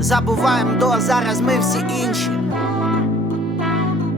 забуваємо до зараз ми всі інші.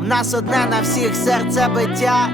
У нас одне на всіх серце биття,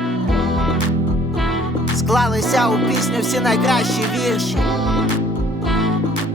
Склалися у пісню всі найкращі вірші.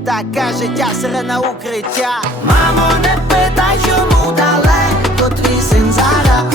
Таке життя сирена укриття. Мамо, не питай, чому далеко твій син зараз.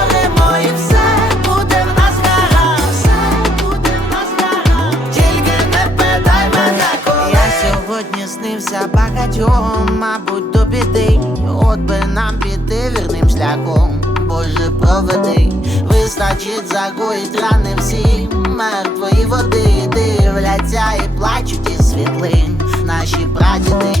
Сьогодні багатьом, мабуть, до біди. От би нам піти вірним шляхом. Боже, проведи, вистачить загоїть рани всі мертвої води дивляться і плачуть із світлин наші прадіди.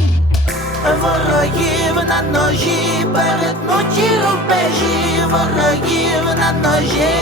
Ворогів на ножі, перетнуті рубежі, ворогів на ножі,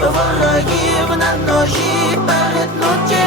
ворогів на ножі, перетнуті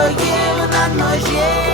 рубежі, ворогів на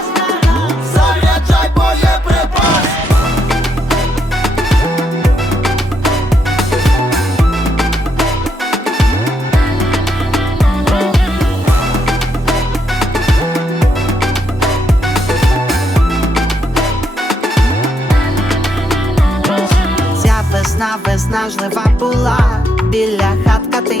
виснажлива була біля хатка ти,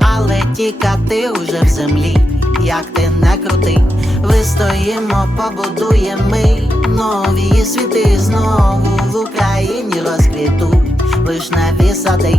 але тікати уже в землі, як ти не крути, вистоїмо, побудуємо ми нові світи знову в Україні розквітуть вишневі сади.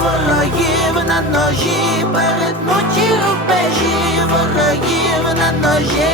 Ворогів на ножі, перетнуті рубежі, ворогів на ножі.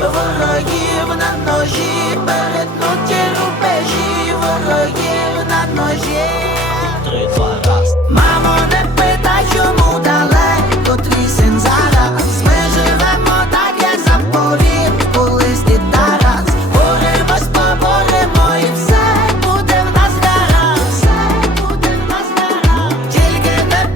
Ворогів на ножі, ворогів